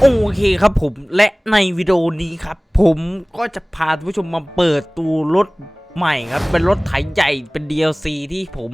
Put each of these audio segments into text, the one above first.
โอเคครับผมและในวิดีโอนี้ครับ ผมก็จะพาท่านผู้ชมมาเปิดตัวรถใหม่ครับ เป็นรถไถใหญ่เป็น DLC ที่ผม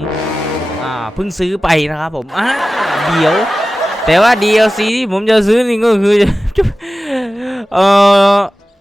อ่าเพิ่งซื้อไปนะครับผมอ่าเดี๋ยว แต่ว่า DLC ที่ผมจะซื้อนี่ก็คือเอ่อ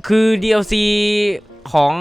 คือ DLC ของ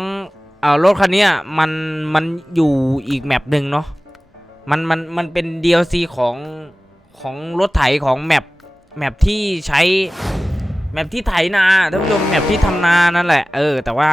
เอ่อรถคันนี้มันมันอยู่อีกแมปหนึ่งเนาะมันมันมันเป็น DLC ของของรถไถของแมป แมปที่ใช้แมปที่ไถนาท่านผู้ชมแมปที่ทำนานั่นแหละเออ แต่ว่า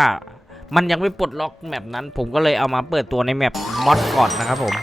มันยังไม่ปลดล็อกแมปนั้น ผมก็เลยเอามาเปิดตัวในแมปมอดก่อนนะครับผม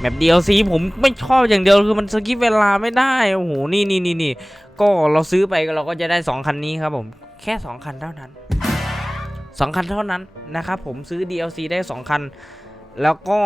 แมป DLC ผมไม่ชอบอย่างเดียวคือมันสกิปเวลาไม่ได้โอ้โหนี่นี่นี่นี่ก็เราซื้อไปเราก็จะได้สองคันนี้ครับผม แค่สองคันเท่านั้นสองคันเท่านั้นนะครับผมซื้อ DLC ได้สองคัน แล้วก็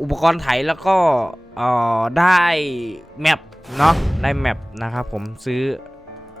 อุปกรณ์ไถแล้วก็เออได้แมป เนาะได้แมปนะครับผมซื้อ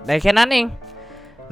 ได้แค่นั้นเอง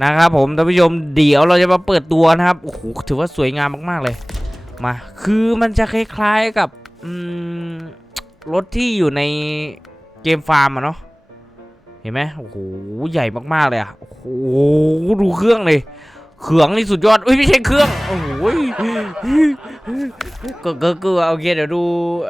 นะครับผมท่านผู้ชมเดี๋ยวเราจะมาเปิดตัวนะครับโอ้โหถือว่าสวยงามมากๆเลยมาคือมันจะคล้ายๆกับรถที่อยู่ในเกมฟาร์มอะเนาะเห็นไหมโอ้โหใหญ่มากๆเลยอะโอ้โหดูเครื่องเลยเครื่องนี่สุดยอดเอ้ยไม่ใช่เครื่องโอ้โหก็ก็ก็โอเคเดี๋ยวดู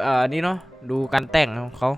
อ่อนี่เนาะดูการแต่งของเขา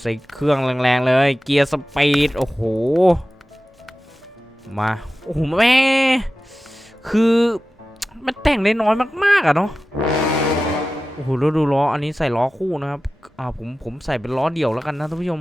ใส่เครื่องแรงๆเลย เกียร์สปีด โอ้โห มา โอ้โห แม่ คือมันแต่งได้น้อยมากๆอะเนาะ โอ้โหแล้วดูล้อ อันนี้ใส่ล้อคู่นะครับ อ่า ผม ผมใส่เป็นล้อเดี่ยวแล้วกันนะท่านผู้ชม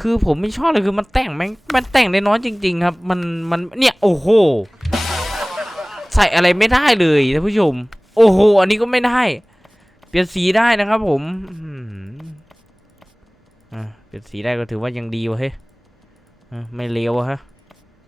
คือผมไม่ชอบเลยคือมันแต่งแม่ง มันแต่งได้น้อยจริง ๆ ครับ มัน มัน เนี่ย โอ้โห ใส่อะไรไม่ได้เลยท่านผู้ชม โอ้โห อันนี้ก็ไม่ได้ เปลี่ยนสีได้นะครับผม เปลี่ยนสีได้ก็ถือว่ายังดีวะเฮ้ยไม่เลวอะฮะ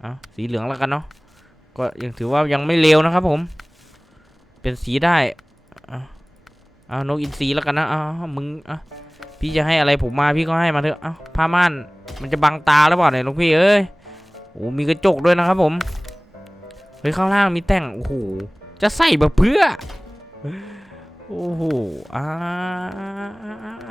เอาสีเหลืองแล้วกันเนาะก็ยังถือว่ายังไม่เลวนะครับ ผม เปลี่ยนสีได้อาเอานกอินทรีแล้วกันนะเอามึงอะพี่จะให้อะไรผมมาพี่ก็ให้มาเถอะเอาผ้าม่านมันจะบังตาหรือเปล่าเนี่ยลูกพี่เอ้ยโอ้มีกระจกด้วยนะครับผมเฮ้ยข้างล่างมีแต่งโอ้โหจะใส่แบบเพื่อโอ้โหอ่า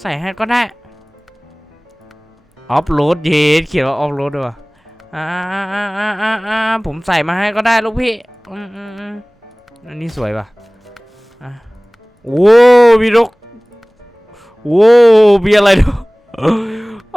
ใส่ให้ก็ได้ ออฟโหลดเยสเขียนว่าออฟโหลดด้วยวะอ่าอ่าอ่าอ่าอ่าผมใส่มาให้ก็ได้ลูกพี่อืมอืมอืมอันนี้สวยป่ะอะโอ้มีนกโอ้มีอะไรด้วย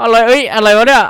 อะไรเอ้ยอะไรวะเนี่ย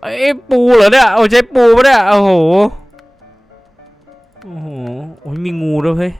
เอ้ยปูเหรอเนี่ยเอาใช้ปูปะเนี่ยโอ้โหโอ้โหโอ้ยมีงูด้วยเฮ้ย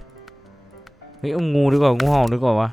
เฮ้ยเอางูดีกว่างูเห่าดีกว่าวะ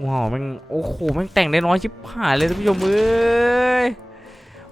งูเห่าแม่งโอ้โหแม่งแต่งได้น้อยชิบหายเลยท่านผู้ชมเอ้ย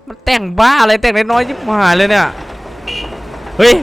มันแต่งบ้าอะไรแต่งได้น้อยชิบหายเลยเนี่ยเฮ้ย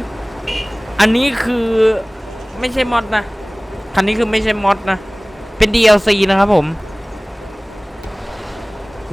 อันนี้คือไม่ใช่มอดนะคันนี้คือไม่ใช่มอดนะเป็น DLC นะครับผม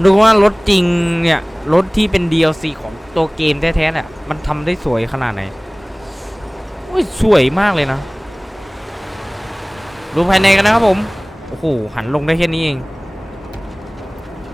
ดูว่ารถจริงเนี่ยรถที่เป็น DLC ของตัวเกมแท้ๆเนี่ยมันทำได้สวยขนาดไหนโอ้ยสวยมากเลยนะดูภายในกันนะครับผม โอ้โหหันลงได้แค่นี้เอง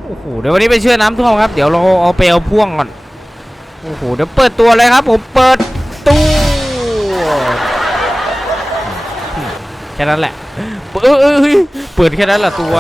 โอ้โหเดี๋ยววันนี้ไปเชื่อน้ำท่วมครับ เดี๋ยวเราเอาไปเอาพ่วงก่อนโอ้โหเดี๋ยวเปิดตัวเลยครับ ผมเปิดตู้แค่นั้นแหละเออเออเปิดแค่นั้นแหละตัว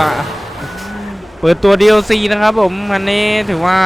เปิดตัว DLC นะครับ ผมอันนี้ถือว่า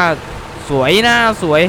สวยนะสวย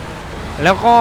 แล้วก็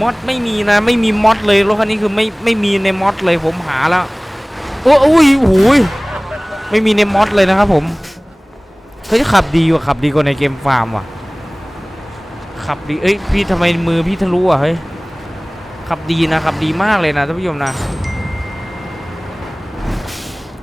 มอดไม่มีนะ ไม่มีมอดเลยรถคันนี้คือไม่ไม่มีในมอดเลยผมหาแล้วโอ้อุ้ยโอ้ย ไม่มีในมอดเลยนะครับผมเฮ้ยขับดีว่ะขับดีกว่าในเกมฟาร์มว่ะ ขับดีเอ้ยพี่ทำไมมือพี่ทะลุอะเฮ้ยขับดีนะขับดีมากเลยนะท่านผู้ชมนะ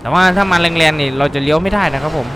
แต่ว่าถ้ามันแรงๆนี่เราจะเลี้ยวไม่ได้นะครับผม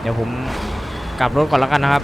เดี๋ยวผมกลับรถก่อนแล้วกันนะครับ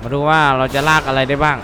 มาดูว่าเราจะลากอะไรได้บ้าง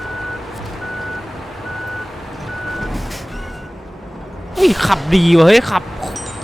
อุ้ยขับดีว่ะเฮ้ยขับ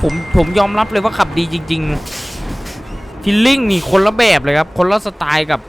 ผมผมยอมรับเลยว่าขับดีจริงๆฟิลลิ่งนี่คนละแบบเลยครับ คนละสไตล์กับ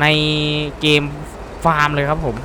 ในเกมฟาร์มเลยครับผม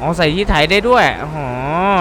อ๋อใส่ที่ไถได้ด้วยอ๋อ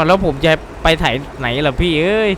แล้วผมจะไปไถไหนล่ะพี่เอ้ย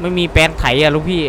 ไม่มีแปลงไถอะลูกพี่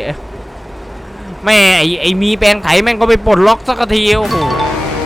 แม่ไอไอมีแปลงไถแม่งก็ไปปลดล็อกสักทีโอ้โห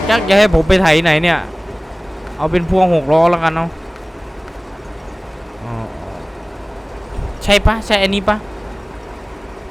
จักจะให้ผมไปไถไหนเนี่ย เอาเป็นพวงหกล้อแล้วกันเนาะใช่ปะใช่อันนี้ปะ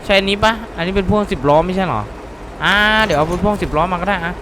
ช่อันนี้ปะอันนี้เป็นพ่วงสิบล้อไม่ใช่เหรอ อ่า เดี๋ยวเอาเป็นพวงสิบล้อมาก็ได้อะ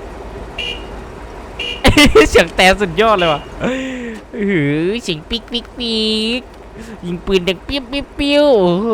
เสียงแต่สุดยอดเลยว่ะหือเสียงปิ๊กปิ๊กปิ๊กยิงปืนดังปี้ยวเปี้ยวเปี้ยวโอ้โห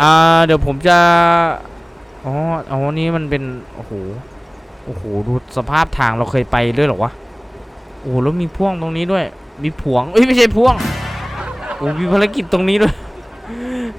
อ่า เดี๋ยวผมจะ อ๋อ อ๋อ นี่มันเป็น โอ้โห โอ้โห ดูสภาพทางเราเคยไปด้วยหรอวะ โอ้โหแล้วมีพ่วงตรงนี้ด้วย มีผวง เอ้ย ไม่ใช่พ่วง โอ้มีภารกิจตรงนี้ด้วย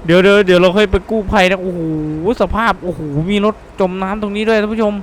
เดี๋ยวเดี๋ยวเดี๋ยวเราค่อยไปกู้ภัยนะโอ้โหสภาพโอ้โหมีรถจมน้ำตรงนี้ด้วยท่านผู้ชม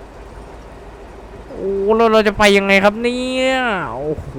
โอ้แล้วเราจะไปยังไงครับเนี่ยโอ้โห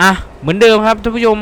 อะเหมือนเดิมครับท่านผู้ชม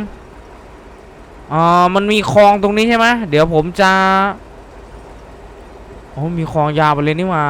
อ่ามันมีคลองตรงนี้ใช่ไหมเดี๋ยวผมจะโอ้มีคลองยาวไปเลยนี่หว่า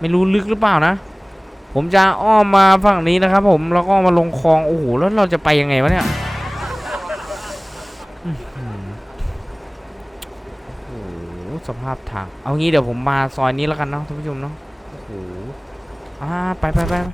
ไม่รู้ลึกหรือเปล่านะ ผมจะอ้อมมาฝั่งนี้นะครับ ผมแล้วก็มาลงคลองโอ้โหแล้วเราจะไปยังไงวะเนี่ย โอ้โห สภาพทาง เอางี้เดี๋ยวผมมาซอยนี้แล้วกันเนาะท่านผู้ชมเนาะโอ้โหอ่าไปไปไปไป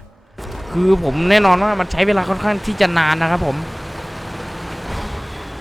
คือผมแน่นอนว่ามันใช้เวลาค่อนข้างที่จะนานนะครับผม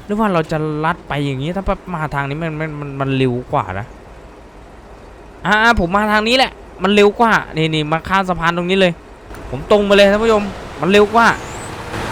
หรือว่าเราจะลัดไปอย่างนี้ถ้ามาทางนี้มันมันมันมันเร็วกว่านะอ่าผมมาทางนี้แหละ มันเร็วกว่านี่นี่มาข้ามสะพานตรงนี้เลย ผมตรงไปเลยท่านผู้ชมมันเร็วกว่า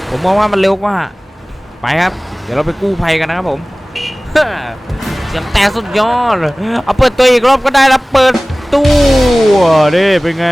ผมมองว่ามันเร็วกว่า ไปครับ เดี๋ยวเราไปกู้ภัยกันนะครับผม เสียงแต่สุดยอดเอาเปิดตัวอีกรอบก็ได้แล้วเปิดตู้นี่เป็นไง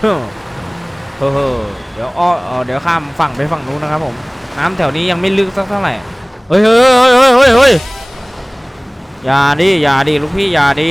เฮ้อเดี๋ยวอ้อเอ่อเดี๋ยวข้ามฝั่งไปฝั่งนู้นนะครับผมน้ำแถวนี้ยังไม่ลึกสักเท่าไหร่เฮ้ยเฮ้ยเฮ้ยเฮ้ยเฮ้ยเฮ้ยอย่าดิอย่าดิลูกพี่อย่าดิ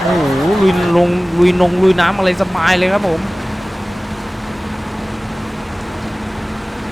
โอ้โหลุยลงลุยนงลุยน้ำอะไรสบายเลยครับผม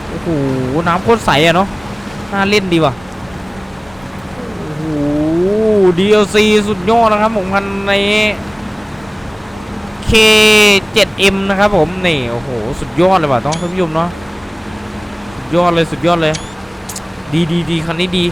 โอ้โหน้ำโคตรใสอะเนาะน่าเล่นดีว่ะ DLC สุดยอดนะครับผมคันใน K7M นะครับผมนี่โอ้โหสุดยอดเลยว่ะต้องท่านผู้ชมเนาะสุดยอดเลยสุดยอดเลย ดีดีดีคันนี้ดี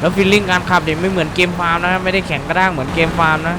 แล้วฟีลลิ่งการขับเนี่ยไม่เหมือนเกมฟาร์มนะไม่ได้แข็งกระด้างเหมือนเกมฟาร์มนะ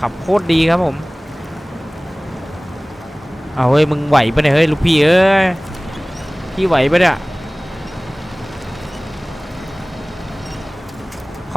ขับโคตรดีครับผมเอาเฮ้ยมึงไหวปะเนี่ยเฮ้ยลูกพี่เอ้ยพี่ไหวปะเนี่ย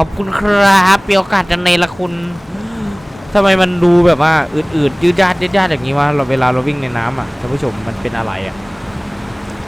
ขอบคุณครับมีโอกาสจะในละคุณทำไมมันดูแบบว่าอืดๆยืดยาดยืดยาดอย่างนี้วะเราเวลาเราวิ่งในน้ำอะท่านผู้ชมมันเป็นอะไรอะ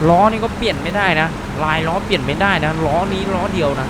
ล้อนี่ก็เปลี่ยนไม่ได้นะ ลายล้อเปลี่ยนไม่ได้นะล้อนี้ล้อเดียวนะ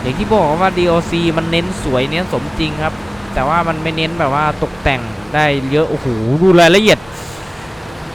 อย่างที่บอกว่า DLC มันเน้นสวยเน้นสมจริงครับ แต่ว่ามันไม่เน้นแบบว่าตกแต่งได้เยอะโอ้โหดูรายละเอียด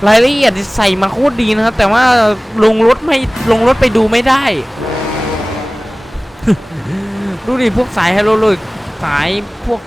รายละเอียดใส่มาโคตรดีนะครับ แต่ว่าลงรถไม่ลงรถไปดูไม่ได้ ดูดิพวกสายไฮโดรลิกสายพวก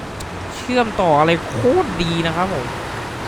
เชื่อมต่ออะไรโคตรดีนะครับผม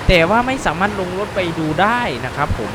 แต่ว่าไม่สามารถลงรถไปดูได้นะครับผม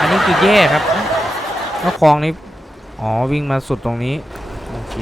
อันนี้คือแย่ครับแล้วคลองนี้อ๋อวิ่งมาสุดตรงนี้โอเค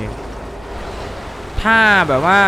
ถ้าแบบว่า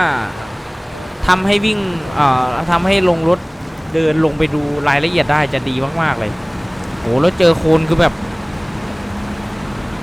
ทำให้วิ่งเอ่อทำให้ลงรถเดินลงไปดูรายละเอียดได้จะดีมาก ๆ เลยโอ้แล้วเจอโคลนคือแบบ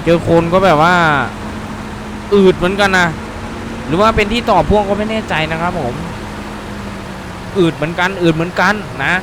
เจอโคลนก็แบบว่า อืดเหมือนกันนะ หรือว่าเป็นที่ต่อพ่วงก็ไม่แน่ใจนะครับผมอืดเหมือนกันอืดเหมือนกันนะ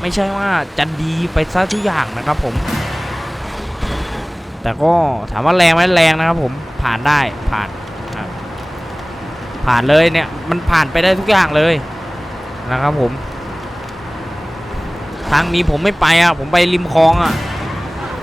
ไม่ใช่ว่าจะดีไปซะทุกอย่างนะครับผม แต่ก็ถามว่าแรงไหมแรงนะครับผมผ่านได้ผ่านผ่านเลยเนี่ยมันผ่านไปได้ทุกอย่างเลยนะครับผม ทางนี้ผมไม่ไปอะผมไปริมคลองอะ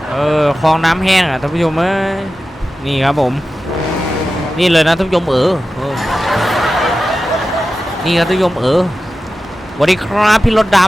เออคลองน้ำแห้งอะท่านผู้ชมเอ้ยนี่ครับผม นี่เลยนะท่านผู้ชมเออนี่ครับท่านผู้ชมเออสวัสดีครับพี่รถด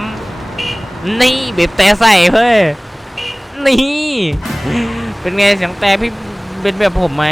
ำนี่เบ็บแต่ใส่เฮ้ยนี่เป็นไงเสียงแต่พี่เป็นแบบผมไหม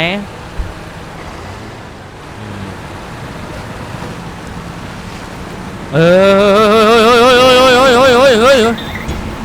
เออเฮ้ยเฮ้ยเฮ้ยเฮ้ยเฮ้ยเฮ้ยเฮ้ย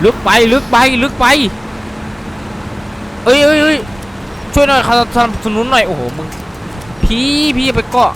ลึกไปลึกไปลึกไปเอ้ยเอ้ยช่วยหน่อยครับสนับสนุนหน่อยโอ้โหมึง พี่พี่จะไปเกาะ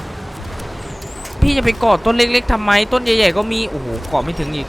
พี่จะไปเกาะต้นเล็ก ๆทำไมต้นใหญ่ๆก็มีโอ้โหเกาะไม่ถึงอีก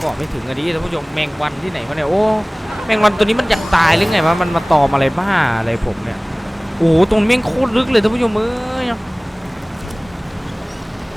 เกาะไม่ถึงอะดิท่านผู้ชมแมงวันที่ไหนวะเนี่ยโอ้แมงวันตัวนี้มันอยากตายหรือไงวะมันมาตอมอะไรบ้าอะไรผมเนี่ยโอ้โตรงแม่งโคตรลึกเลยท่านผู้ชมเอ้ย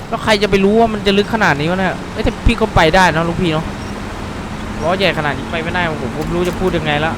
แล้วใครจะไปรู้ว่ามันจะลึกขนาดนี้วะเนี่ยเอ้แต่พี่ก็ไปได้นะลูกพี่เนาะล้อใหญ่ขนาดนี้ไปไม่ได้ผมผมรู้จะพูดยังไงละ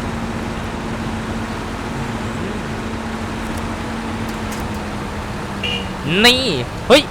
นี่เฮ้ย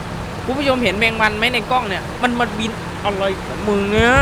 คุณผู้ชมเห็นแมงมันไหมในกล้องเนี่ยมันมันบินอะไรของมึงเนี่ย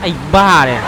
ไอ้บ้าเนี่ย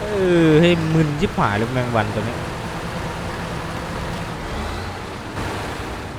เออให้มึนชิบหายเลยแมงวันตัวนี้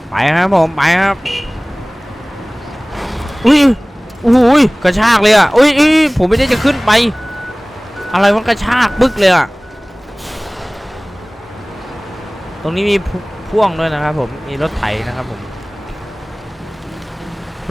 ไปครับผมไปครับอุ้ยอุ้ยกระชากเลยอะอุ้ยอุ้ยผมไม่ได้จะขึ้นไป อะไรมันกระชากบึกเลยอะ ตรงนี้มีพ่วงด้วยนะครับ ผมมีรถไถนะครับผม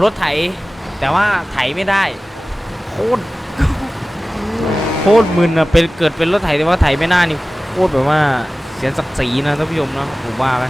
รถไถ แต่ว่าไถไม่ได้โคตรโคตรมึนอะเป็นเกิดเป็นรถไถแต่ว่าไถไม่ได้นี่โคตรแบบว่าเสียศักดิ์ศรีนะท่านผู้ชมนะผมว่าไหม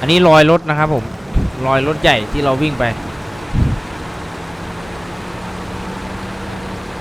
อันนี้รอยรถนะครับผมรอยรถใหญ่ที่เราวิ่งไป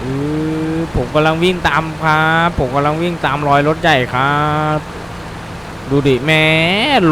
ออ ผมกำลังวิ่งตามครับ ผมกำลังวิ่งตามรอยรถใหญ่ครับ ดูดิแม่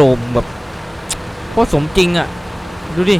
ลมแบบโคตรสมจริงอะ่ะ ดูดิ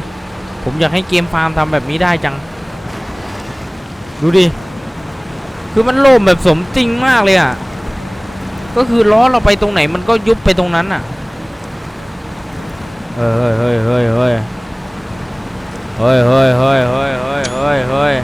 ผมอยากให้เกมฟาร์มทำแบบนี้ได้จัง ดูดิ คือมันลมแบบสมจริงมากเลยอะ่ะ ก็คือล้อเราไปตรงไหนมันก็ยุบไปตรงนั้นอะเฮ้ยเฮ้ยเฮ้ยเฮ้ยเฮ้ยเฮ้ยเฮ้ยเฮ้ยเฮ้ยเฮ้ย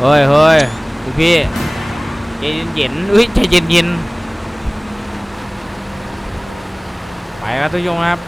เฮ้ยเฮ้ย คุณพี่ใจเย็นๆเฮ้ยใจเย็นๆไปครับทุกยงครับ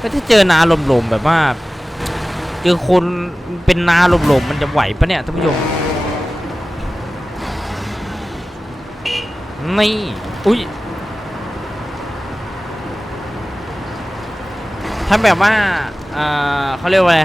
ก็ถ้าเจอนาลมๆแบบว่าเจอคนเป็นนาลมๆมันจะไหวปะเนี่ยท่านผู้ชมนี่อุ้ยถ้าแบบว่า เออเขาเรียกว่าอะไร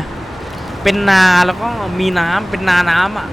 เป็นนาแล้วก็มีน้ำเป็นนาน้ำอะ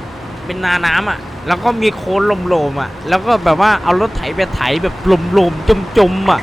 เป็นนาน้ำอะ แล้วก็มีโคลนลมๆอะ แล้วก็แบบว่าเอารถไถไปไถแบบลมๆจมๆอะ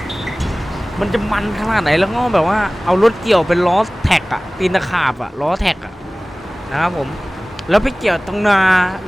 มันจะมันขนาดไหนแล้วก็แบบว่าเอารถเกี่ยวเป็นล้อแท็กอะตีนตะขาบอะล้อแท็กอะนะครับผม แล้วไปเกี่ยวตรงนา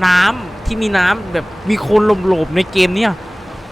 น้ำที่มีน้ำแบบมีโคลนลมๆในเกมเนี้ย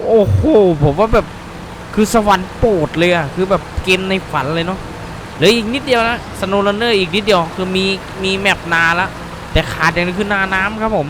โอ้โหผมว่าแบบคือสวรรค์โปรดเลยอะคือแบบเกมในฝันเลยเนาะ เหลืออีกนิดเดียวนะสโนว์รันเนอร์อีกนิดเดียวคือมีมีแมปนาแล้วแต่ขาดอย่างเดียวคือนาน้ำครับผม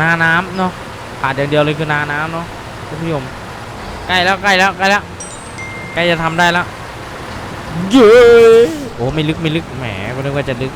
นาน้ำเนาะขาดอย่างเดียวเลยคือนาน้ำเนาะท่านผู้ชมใกล้แล้วใกล้แล้วใกล้แล้วใกล้จะทำได้แล้วเย้โอ้ไม่ลึกไม่ลึกแหมก็นึกว่าจะลึก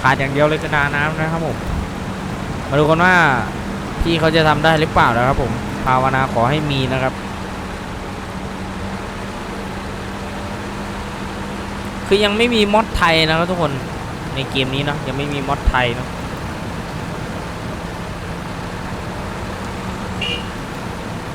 ขาดอย่างเดียวเลยคือนาน้ำนะครับผมมาดูกันว่าพี่เขาจะทำได้หรือเปล่านะครับผมภาวนาขอให้มีนะครับ คือยังไม่มีมอดไทยนะครับทุกคนในเกมนี้เนาะยังไม่มีมอดไทยเนาะ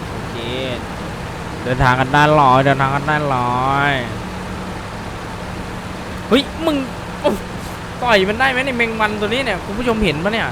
โอเคเดินทางกันได้ลอยเดินทางกันได้ลอยเฮ้ยมึงต่อยมันได้ไหมในแมงมันตัวนี้เนี่ยคุณผู้ชมเห็นปะเนี่ย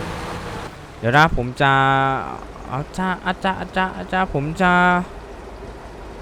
เดี๋ยวนะผมจะอาจ้าอาจ้าอาจ้าอาจ้าผมจะ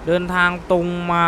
เดินทางตรงมา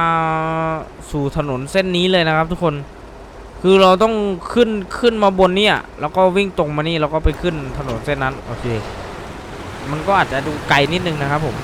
สู่ถนนเส้นนี้เลยนะครับทุกคนคือเราต้องขึ้นขึ้นมาบนเนี่ยแล้วก็วิ่งตรงมานี่แล้วก็ไปขึ้นถนนเส้นนั้นโอเคมันก็อาจจะดูไกลนิดนึงนะครับผม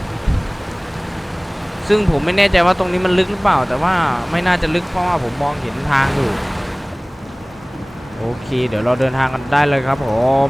ซึ่งผมไม่แน่ใจว่าตรงนี้มันลึกหรือเปล่า แต่ว่าไม่น่าจะลึกเพราะว่าผมมองเห็นทางอยู่โอเค เดี๋ยวเราเดินทางกันได้เลยครับผม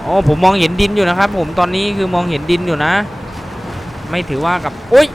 โอ้ผมมองเห็นดินอยู่นะครับ ผมตอนนี้คือมองเห็นดินอยู่นะ ไม่ถือว่ากับโอ้ย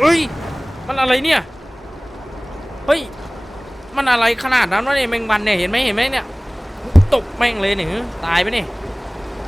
เอ้ย มันอะไรเนี่ย เฮ้ย มันอะไรขนาดนั้นวะเนี่ยแมงวันเนี่ยเห็นไหมเห็นไหมเนี่ย ตกแม่งเลยเนี่ยตายไปเนี่ย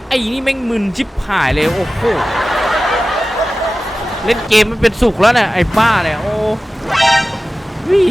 ไอ้นี่แม่งมึนชิบหายเลยโอ้โหเล่นเกมมันเป็นสุขแล้วเนี่ยไอ้บ้าเนี่ยโอ้วิ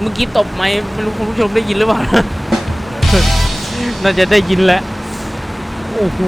เมื่อกี้ตบไหมไม่รู้คุณผู้ชมได้ยินหรือเปล่า น่าจะได้ยินแล้ว โอ้โห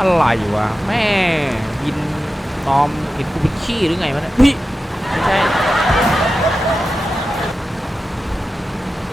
อะไรวะแม่ยินตอมเห็นกูเป็นขี้หรือไงวะเนี่ยเฮ้ยไม่ใช่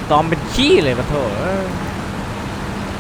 ตอมเป็นขี้เลยปะโถเอ้ย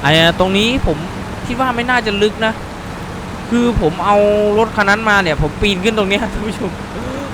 ไอ้ตรงนี้ผมคิดว่าไม่น่าจะลึกนะ คือผมเอารถคันนั้นมาเนี่ย ผมปีนขึ้นตรงเนี้ยท่านผู้ชม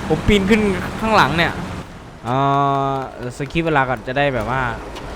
ผมปีนขึ้นข้างหลังเนี่ยเอ่อสคิปเวลาก่อนจะได้แบบว่า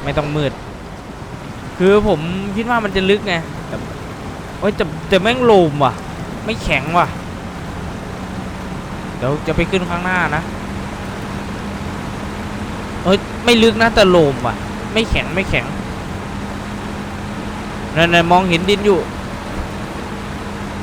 ไม่ต้องมืด คือผมคิดว่ามันจะลึกไงแต่ โอ้ยแต่แต่แม่งโลมว่ะ ไม่แข็งว่ะ เดี๋ยวจะไปขึ้นข้างหน้านะเอ้ยไม่ลึกนะแต่โลมว่ะ ไม่แข็งไม่แข็งนั่นๆมองเห็นดินอยู่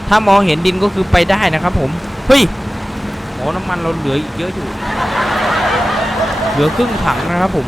ถ้ามองเห็นดินก็คือไปได้นะครับผม เฮ้ยโอ้น้ำมันเราเหลืออีกเยอะอยู่ เหลือครึ่งถังนะครับผม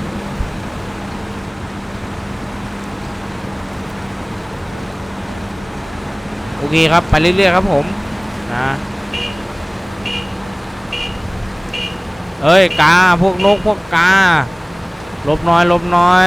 อเคครับ ไปเรื่อยๆครับผมนะเอ้ยกาพวกนกพวกกาลบน้อยลบน้อย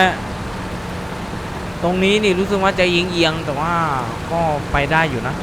ตรงนี้นี่รู้สึกว่าจะเอียงๆแต่ว่าก็ไปได้อยู่นะ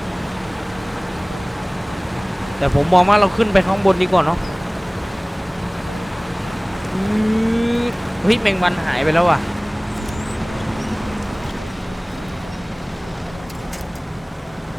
แต่ผมมองว่าเราขึ้นไปข้างบนดีกว่าเนาะอืดเฮ้ยแมงวันหายไปแล้วอะ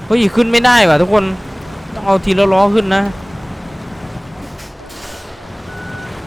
เฮ้ยขึ้นไม่ได้ว่ะทุกคนต้องเอาทีละล้อขึ้นนะ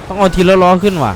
ต้องเอาทีละล้อขึ้นว่ะ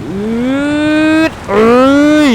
อืดเอ้ย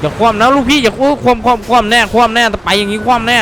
อย่าคว่ำนะลูกพี่อย่าคว่ำคว่ำคว่ำแน่คว่ำแน่แต่ไปอย่างงี้คว่ำแน่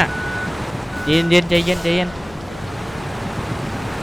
เย็นเย็นใจเย็นใจเย็น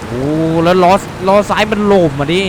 โอ้แล้วล้อล้อซ้ายมันโหลมมาดิ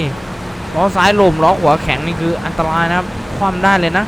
ล้อซ้ายโหลมล้อขวาแข็งนี่คืออันตรายนะครับคว่ำได้เลยนะ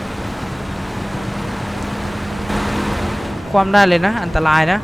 ความได้เลยนะ อันตรายนะ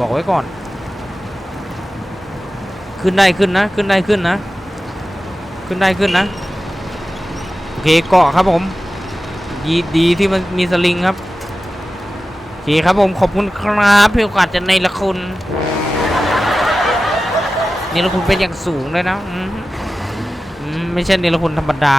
บอกไว้ก่อน ขึ้นได้ขึ้นนะ ขึ้นได้ขึ้นนะ ขึ้นได้ขึ้นนะ โอเคเกาะครับผมดีดีที่มันมีสลิงครับโอเคครับผมขอบคุณครับที่โอกาสจะในละคุณนี่ละคุณเป็นอย่างสูงเลยนะอืมไม่ใช่ในละคุณธรรมดา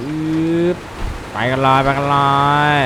อืบไปกันเลยไปกันเลย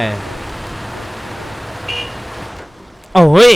อ้เฮ้ย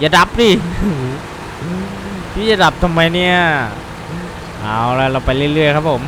อย่าดับดิ พี่จะดับทำไมเนี่ย เอาละเราไปเรื่อยๆครับผม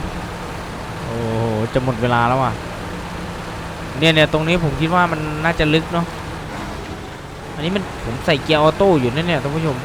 โอ้โห จะหมดเวลาแล้วว่ะ เนี่ยเนี่ยตรงนี้ผมคิดว่ามันน่าจะลึกเนาะ อันนี้มันผมใส่เกียร์ออโต้อยู่นั่นเนี่ยท่านผู้ชม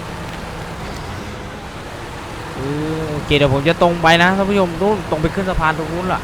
เออโอเคเดี๋ยวผมจะตรงไปนะท่านผู้ชมนู่นตรงไปขึ้นสะพานตรงนู้นล่ะ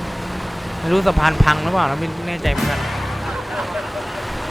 ไม่รู้สะพานพังหรือเปล่านะไม่แน่ใจเหมือนกัน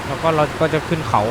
แล้วก็เราก็จะขึ้นเขา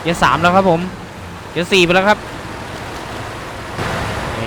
เกียร์สามแล้วครับผมเกียร์สี่ไปแล้วครับ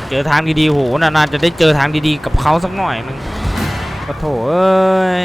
เจอทางดีๆโหนานๆจะได้เจอทางดีๆกับเขาสักหน่อยหนึงปะโถเอ้ย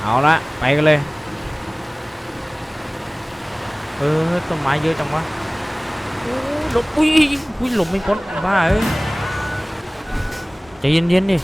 เอาละไปกันเลยเออต้นไม้เยอะจังวะหลบอุ้ยอุ้ยหลบไม่พ้นบ้าเอ้ยใจเย็นๆดิ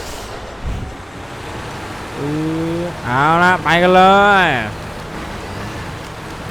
เออเอาละไปกันเลย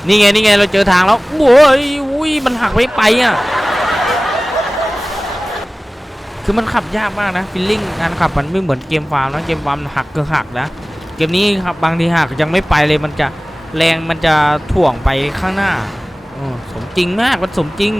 นี่ไงนี่ไงเราเจอทางแล้วโอ้ยอุ้ยมันหักไม่ไปอะคือมันขับยากมากนะฟิลลิ่งการขับมันไม่เหมือนเกมฟาร์มนะเกมฟาร์มหักก็หักนะเกมนี้ครับบางทีหักยังไม่ไปเลยมันจะแรงมันจะถ่วงไปข้างหน้าอสมจริงมากมันสมจริง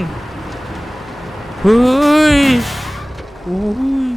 เฮ้ยโอ้ย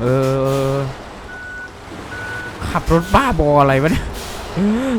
เออขับรถบ้าบออะไรวะเนี่ย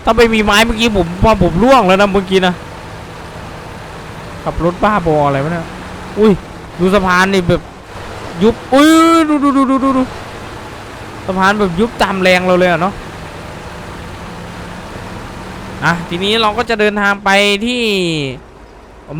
ถ้าไม่มีไม้เมื่อกี้ผมว่าผมล่วงแล้วนะเมื่อกี้นะขับรถบ้าบออะไรวะเนี่ยอุ้ยดูสะพานนี่แบบยุบอุ้ยดูดูดูดูดูดูสะพานแบบยุบตามแรงเราเลยอะเนาะอะทีนี้เราก็จะเดินทางไปที่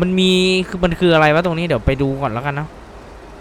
มันมีคือมันคืออะไรวะตรงนี้เดี๋ยวไปดูก่อนแล้วกันเนาะ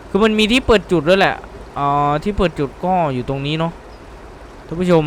คือมันมีที่เปิดจุดด้วยแหละอ่าที่เปิดจุดก็อยู่ตรงนี้เนาะท่านผู้ชม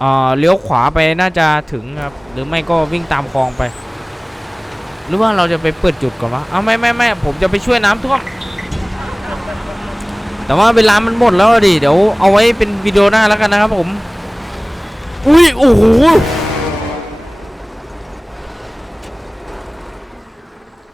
เออเลี้ยวขวาไปน่าจะถึงครับ หรือไม่ก็วิ่งตามคลองไป หรือว่าเราจะไปเปิดจุดก่อนวะเอาไม่ไม่ไม่ผมจะไปช่วยน้ำท่วมแต่ว่าเวลามันหมดแล้วดิเดี๋ยวเอาไว้เป็นวิดีโอหน้าแล้วกันนะครับผม อุ้ยโอ้โห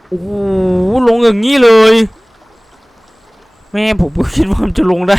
โอ้โหลงอย่างนี้เลย แม่ผมก็คิดว่ามันจะลงได้